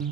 Every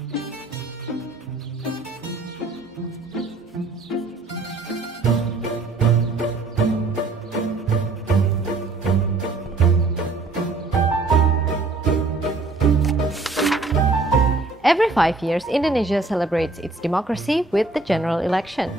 five years, Indonesia celebrates its democracy with the general election.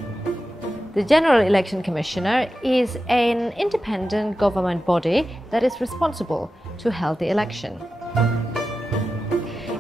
The General Election Commissioner is an independent government body that is responsible to hold the election.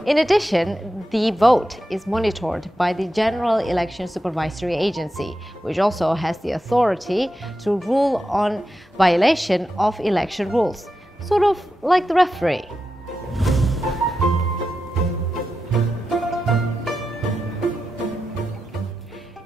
In addition, the vote is monitored by the General Election Supervisory Agency, which also has the authority to rule on violation of election rules, sort of like the referee.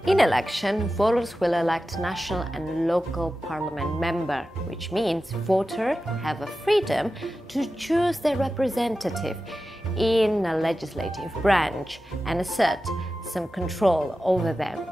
In election, voters will elect national and local parliament member, which means voters have a freedom to choose their representative in a legislative branch and assert some control over them.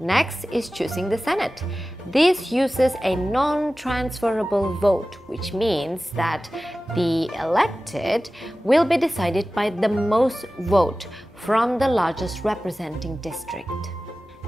Next is choosing the Senate. This uses a non-transferable vote, which means that the elected will be decided by the most vote from the largest representing district.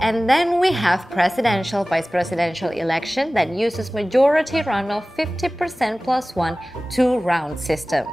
And then we have presidential vice presidential election that uses majority runoff 50% plus 1 two round system.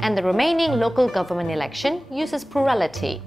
And the remaining local government election uses plurality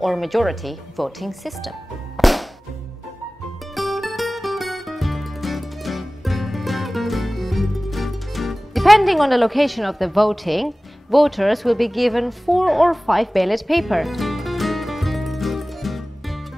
or majority voting system. Depending on the location of the voting, voters will be given four or five ballot papers.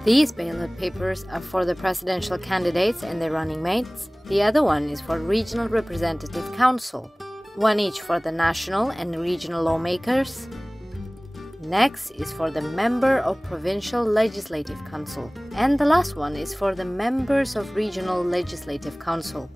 These ballot papers are for the presidential candidates and their running mates. The other one is for Regional Representative Council, one each for the national and regional lawmakers, Next is for the member of Provincial Legislative Council. And the last one is for the members of Regional Legislative Council.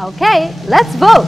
Okay, let's vote!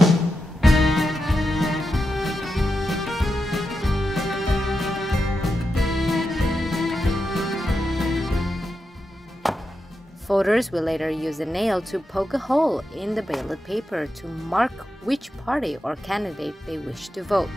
Voters will later use a nail to poke a hole in the ballot paper to mark which party or candidate they wish to vote.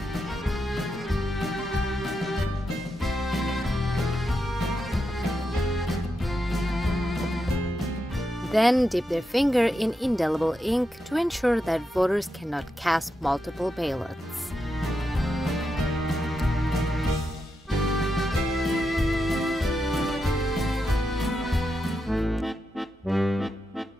Then dip their finger in indelible ink to ensure that voters cannot cast multiple ballots.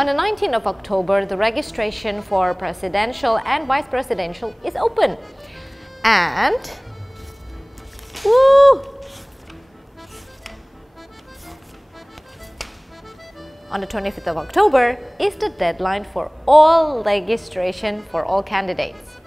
On the 19th of October, the registration for presidential and vice presidential is open. And Woo! On the 25th of October is the deadline for all registration for all candidates.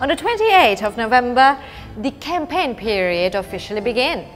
On the 28th of November, the campaign period officially begins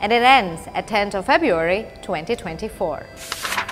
and it ends at 10th of February 2024.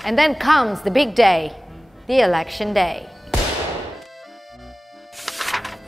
And then comes the big day, the election day.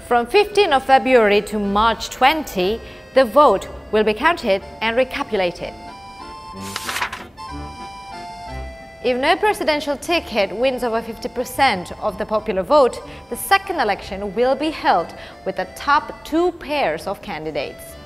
From 15th of February to March 20, the vote will be counted and recapitulated. If no presidential ticket wins over 50% of the popular vote, the second election will be held with the top two pairs of candidates.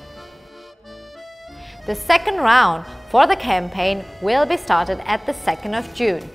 The second round for the campaign will be started at the 2nd of June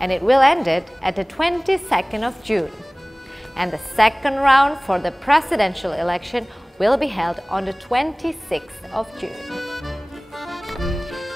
and it will end at the 22nd of June and the second round for the presidential election will be held on the 26th of June.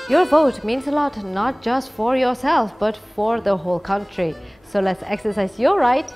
Your vote means a lot not just for yourself but for the whole country. So let's exercise your right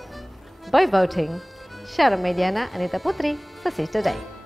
by voting. Sharon Mediana, Anita Putri, for Today.